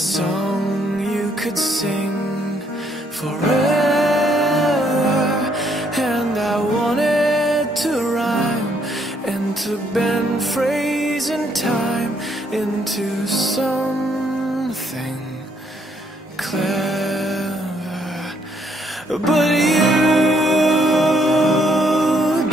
song you could sing forever. And I wanted to rhyme and to bend phrase and time into something clever. But you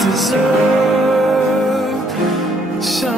deserve some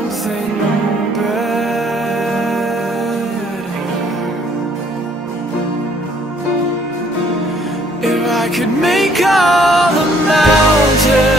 Could make all the mountains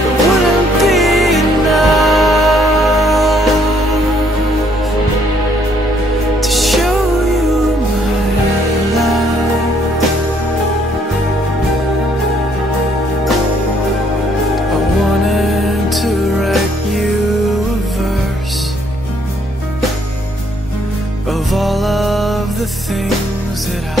the things that I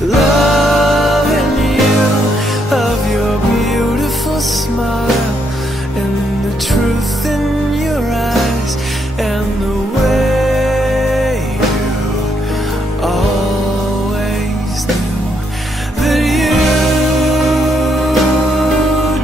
love in you Of your beautiful smile And the truth in your eyes And the way you always knew That you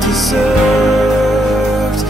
deserved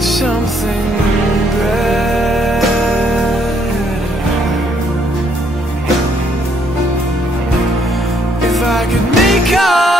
something could make up.